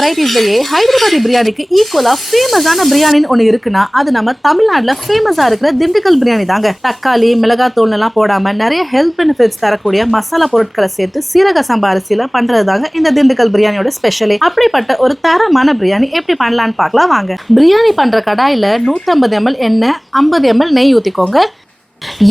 வெரைட்டிஸ்லயே ஹைதராபாதி பிரியாணிக்கு ஈக்குவலா ஃபேமஸான பிரியாணின்னு ஒன்று இருக்குன்னா அது நம்ம தமிழ்நாட்டில் ஃபேமஸா இருக்கிற திண்டுக்கல் பிரியாணி தாங்க. தக்காளி மிளகாத்தூள் எல்லாம் போடாம நிறைய ஹெல்த் பெனிஃபிட்ஸ் தரக்கூடிய மசாலா பொருட்களை சேர்த்து சீரக சம்பா அரிசியில பண்றது தாங்க இந்த திண்டுக்கல் பிரியாணியோட ஸ்பெஷலே அப்படிப்பட்ட ஒரு தரமான பிரியாணி எப்படி பண்ணலான்னு பார்க்கலாம் வாங்க. பிரியாணி பண்ற கடாயில நூற்றம்பது எம்எல் எண்ணெய் ஐம்பது எம்எல் நெய் ஊத்திக்கோங்க.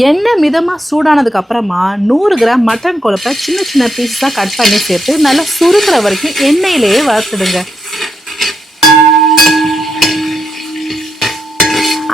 எண்ணெய் மிதமாக சூடானதுக்கு அப்புறமா நூறு கிராம் மட்டன் கொழுப்பை சின்ன சின்ன பீஸாக கட் பண்ணி சேர்த்து நல்லா சுருங்குற வரைக்கும் எண்ணெயிலேயே வறுத்துடுங்க.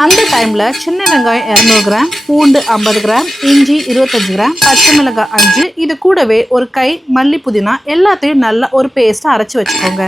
அந்த டைமில் சின்ன வெங்காயம் இரநூறு கிராம் பூண்டு ஐம்பது கிராம் இஞ்சி இருபத்தஞ்சு கிராம் பச்சை மிளகாய் அஞ்சு இது கூடவே ஒரு கை மல்லி புதினா எல்லாத்தையும் நல்லா ஒரு பேஸ்ட்டாக அரைச்சி வச்சுக்கோங்க.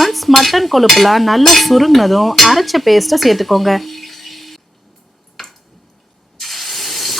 ஒன்ஸ் மட்டன் கொழுப்புலாம் நல்லா சுருங்கினதும் அரைச்ச பேஸ்ட்டை சேர்த்துக்கோங்க.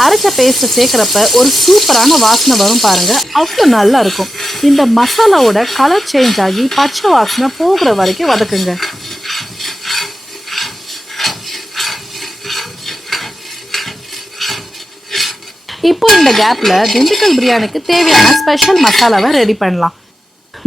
அரைச்ச பேஸ்ட்டை சேர்க்குறப்ப ஒரு சூப்பரான வாசனை வரும் பாருங்கள் அவ்வளோ நல்லா இருக்கும். இந்த மசாலாவோட கலர் சேஞ்ச் ஆகி பச்சை வாசனை போகிற வரைக்கும் வதக்குங்க. இப்போ இந்த கேப்பில் திண்டுக்கல் பிரியாணிக்கு தேவையான ஸ்பெஷல் மசாலாவை ரெடி பண்ணலாம்.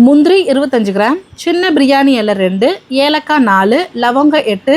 முந்திரி இருபத்தஞ்சு கிராம் சின்ன பிரியாணி இலை ரெண்டு ஏலக்காய் நாலு லவங்க எட்டு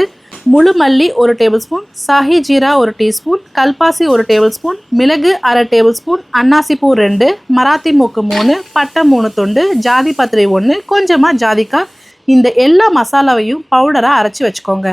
முழு மல்லி ஒரு டேபிள் ஸ்பூன் சாஹி ஜீரா ஒரு டீஸ்பூன் கல்பாசி ஒரு டேபிள் ஸ்பூன் மிளகு அரை டேபிள் ஸ்பூன் அன்னாசிப்பூ ரெண்டு மராத்தி மூக்கு மூணு பட்டை மூணு துண்டு ஜாதி பத்திரி ஒன்று கொஞ்சமாக ஜாதிக்காய் இந்த எல்லா மசாலாவையும் பவுடராக அரைச்சி வச்சுக்கோங்க.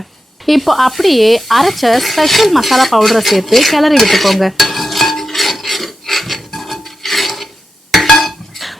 இப்போ அப்படியே அரைச்ச ஸ்பெஷல் மசாலா பவுடரை சேர்த்து கிளறி விட்டுக்கோங்க.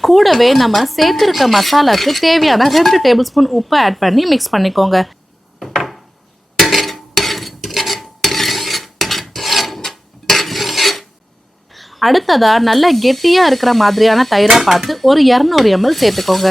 கூடவே நம்ம சேர்த்துருக்க மசாலாக்கு தேவையான ரெண்டு டேபிள் ஸ்பூன் உப்பு ஆட் பண்ணி மிக்ஸ் பண்ணிக்கோங்க. அடுத்ததாக நல்ல கெட்டியாக இருக்கிற மாதிரியான தயிராக பார்த்து ஒரு இரநூறு எம்எல் சேர்த்துக்கோங்க.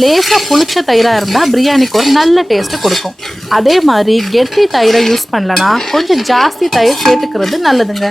லேசாக புளிச்ச தயிராக இருந்தால் பிரியாணிக்கு ஒரு நல்ல டேஸ்ட்டு கொடுக்கும். அதே மாதிரி கெட்டி தயிரை யூஸ் பண்ணலன்னா கொஞ்சம் ஜாஸ்தி தயிர் சேர்த்துக்கிறது நல்லதுங்க.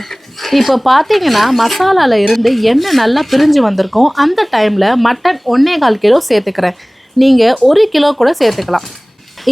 இப்போ பார்த்தீங்கன்னா மசாலாவில் இருந்து எண்ணெய் நல்லா பிரிஞ்சு வந்திருக்கும். அந்த டைமில் மட்டன் ஒன்றே கால் கிலோ சேர்த்துக்கிறேன். நீங்கள் ஒரு கிலோ கூட சேர்த்துக்கலாம்.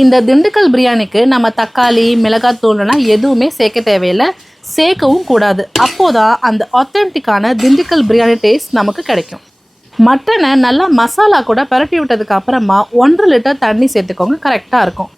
இந்த திண்டுக்கல் பிரியாணிக்கு நம்ம தக்காளி மிளகாத்தூள்லாம் எதுவுமே சேர்க்க தேவையில்லை. சேர்க்கவும் கூடாது. அப்போதான் அந்த ஆத்தென்டிக்கான திண்டுக்கல் பிரியாணி டேஸ்ட் நமக்கு கிடைக்கும். மட்டனை நல்லா மசாலா கூட பரட்டி விட்டதுக்கு அப்புறமா ஒன்றரை லிட்டர் தண்ணி சேர்த்துக்கோங்க. கரெக்டாக இருக்கும்.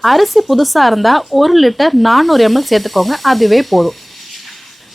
அரிசி புதுசாக இருந்தால் ஒரு லிட்டர் நானூறு எம்எல் சேர்த்துக்கோங்க. அதுவே போதும்.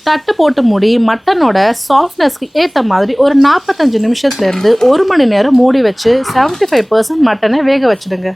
தட்டு போட்டு மூடி மட்டனோட சாஃப்ட்னஸ்க்கு ஏற்ற மாதிரி ஒரு நாற்பத்தஞ்சு நிமிஷத்துலேருந்து ஒரு மணி நேரம் மூடி வச்சு செவன்ட்டி ஃபைவ் பர்சன்ட் மட்டனை வேக வச்சுடுங்க.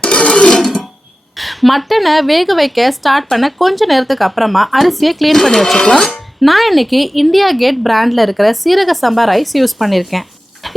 மட்டனை வேக வைக்க ஸ்டார்ட் பண்ண கொஞ்ச நேரத்துக்கு அப்புறமா அரிசியை க்ளீன் பண்ணி வச்சுக்கலாம். நான் இன்னைக்கு இந்தியா கேட் பிராண்டில் இருக்கிற சீரக சம்பா ரைஸ் யூஸ் பண்ணியிருக்கேன்.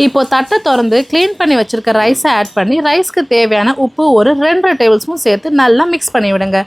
இப்போது தட்டை திறந்து க்ளீன் பண்ணி வச்சுருக்க ரைஸை ஆட் பண்ணி ரைஸ்க்கு தேவையான உப்பு ஒரு ரெண்டு டேபிள் ஸ்பூன் சேர்த்து நல்லா மிக்ஸ் பண்ணி விடுங்க.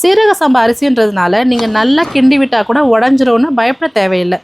சீரக சம்பா அரிசின்றதுனால நீங்கள் நல்லா கிண்டி விட்டால் கூட உடஞ்சிரும்னு பயப்பட தேவையில்லை.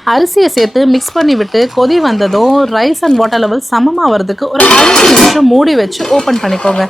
அரிசியை சேர்த்து மிக்ஸ் பண்ணி விட்டு கொதி வந்ததும் ரைஸ் அண்ட் வாட்டர் லெவல் சமமாக வரதுக்கு ஒரு அஞ்சு நிமிஷம் மூடி வச்சு ஓப்பன் பண்ணிக்கோங்க.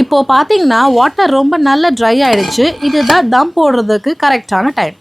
இப்போ பார்த்தீங்கன்னா வாட்டர் ரொம்ப நல்ல ட்ரை ஆகிடுச்சு இதுதான் தம் போடுறதுக்கு கரெக்டான டைம்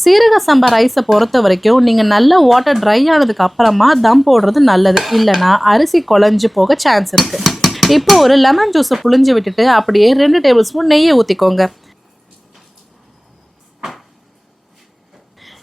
சீரக சம்பா ரைஸை பொறுத்த வரைக்கும் நீங்கள் நல்ல வாட்டர் ட்ரை ஆனதுக்கு அப்புறமா தம் போடுறது நல்லது. இல்லைனா அரிசி குழஞ்சு போக சான்ஸ் இருக்குது இப்போ ஒரு லெமன் ஜூஸை புழிஞ்சு விட்டுட்டு அப்படியே ரெண்டு டேபிள் ஸ்பூன் நெய்யை ஊற்றிக்கோங்க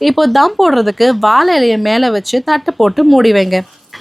இப்போ தம் போடுறதுக்கு வாழை இலையை மேலே வச்சு தட்டு போட்டு மூடி வைங்க.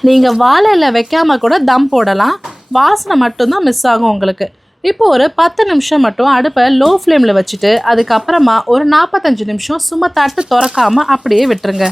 நீங்கள் வாழை இலை வைக்காமல் கூட தம் போடலாம். வாசனை மட்டும்தான் மிஸ் ஆகும் உங்களுக்கு. இப்போ ஒரு பத்து நிமிஷம் மட்டும் அடுப்பை லோ ஃப்ளேமில் வச்சுட்டு அதுக்கப்புறமா ஒரு நாற்பத்தஞ்சு நிமிஷம் சும்மா தட்டு திறக்காமல் அப்படியே விட்டுருங்க.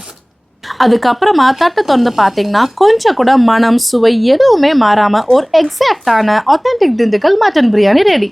அதுக்கப்புறமா தட்டு திறந்து பார்த்தீங்கன்னா கொஞ்சம் கூட மனம் சுவை எதுவுமே மாறாமல் ஒரு எக்ஸாக்டான authentic Dindigul mutton biryani ready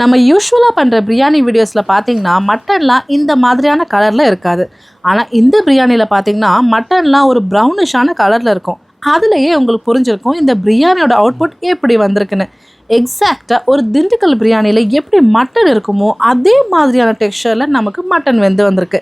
நம்ம யூஸ்வலாக பண்ணுற பிரியாணி வீடியோஸில் பார்த்தீங்கன்னா மட்டன்லாம் இந்த மாதிரியான கலரில் இருக்காது. ஆனால் இந்த பிரியாணியில் பார்த்தீங்கன்னா மட்டன்லாம் ஒரு ப்ரௌனிஷான கலரில் இருக்கும். அதுலேயே உங்களுக்கு புரிஞ்சிருக்கும் இந்த பிரியாணியோட அவுட்புட் எப்படி வந்திருக்குன்னு. எக்ஸாக்டாக ஒரு திண்டுக்கல் பிரியாணியில் எப்படி மட்டன் இருக்குமோ அதே மாதிரியான டெக்ஸ்சரில் நமக்கு மட்டன் வெந்து வந்திருக்கு.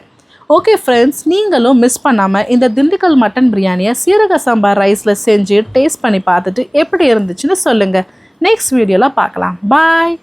ஓகே ஃப்ரெண்ட்ஸ் நீங்களும் மிஸ் பண்ணாமல் இந்த திண்டுக்கல் மட்டன் பிரியாணியை சீரக சாம்பார் ரைஸில் செஞ்சு டேஸ்ட் பண்ணி பார்த்துட்டு எப்படி இருந்துச்சுன்னு சொல்லுங்கள் நெக்ஸ்ட் வீடியோவில் பார்க்கலாம். பாய்